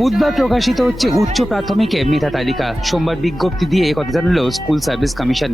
বুধবার প্রকাশিত হচ্ছে উচ্চ প্রাথমিকে মেধা তালিকা। সোমবার বিজ্ঞপ্তি দিয়ে একথা জানালো স্কুল সার্ভিস কমিশন।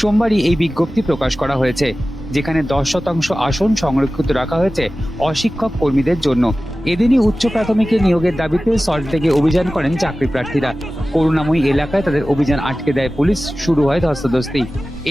সোমবারই এই বিজ্ঞপ্তি প্রকাশ করা হয়েছে। যেখানে দশ শতাংশ আসন সংরক্ষিত রাখা হয়েছে অশিক্ষক কর্মীদের জন্য। এদিনই উচ্চ প্রাথমিকে নিয়োগের দাবিতে সল্টলেকে অভিযান করেন চাকরি প্রার্থীরা। করুণাময়ী এলাকায় তাদের অভিযান আটকে দেয় পুলিশ, শুরু হয় ধস্তাধস্তি।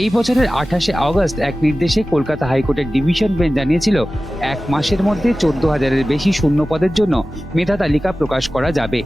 এই বছরের আঠাশে আগস্ট এক নির্দেশে কলকাতা হাইকোর্টের ডিভিশন বেঞ্চ জানিয়েছিল, এক মাসের মধ্যে চোদ্দ হাজারের বেশি শূন্য পদের জন্য মেধা তালিকা প্রকাশ করা যাবে।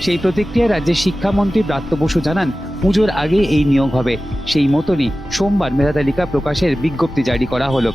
সেই প্রতিক্রিয়ায় রাজ্যের শিক্ষামন্ত্রী ব্রাত্য বসু জানান, পুজোর আগে এই নিয়োগ হবে। সেই মতনই সোমবার মেধা তালিকা প্রকাশের বিজ্ঞপ্তি জারি করা হলো।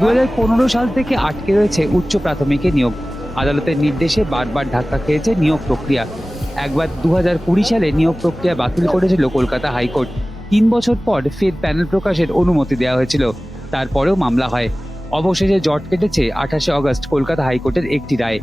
দু পনেরো সাল থেকে আটকে রয়েছে উচ্চ প্রাথমিকে নিয়োগ। আদালতের নির্দেশে বারবার ধাক্কা খেয়েছে নিয়োগ প্রক্রিয়া। একবার দু হাজার কুড়ি সালে নিয়োগ প্রক্রিয়া বাতিল করেছিল কলকাতা হাইকোর্ট। তিন বছর পর ফের প্যানেল প্রকাশের অনুমতি দেওয়া হয়েছিল। তারপরেও মামলা হয়। অবশেষে জট কেটেছে আঠাশে অগস্ট কলকাতা হাইকোর্টের একটি রায়।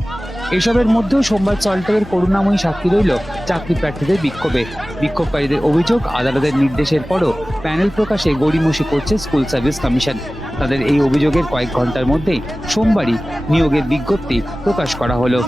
এসবের মধ্যেও সোমবার সল্টলেকের করুণাময়ী সাক্ষী রইল চাকরি প্রার্থীদের বিক্ষোভে। বিক্ষোভকারীদের অভিযোগ আদালতের নির্দেশের পরও প্যানেল প্রকাশে গড়িমসি করছে স্কুল সার্ভিস কমিশন। তাদের এই অভিযোগের কয়েক ঘণ্টার মধ্যেই সোমবারই নিয়োগের বিজ্ঞপ্তি প্রকাশ করা হলো।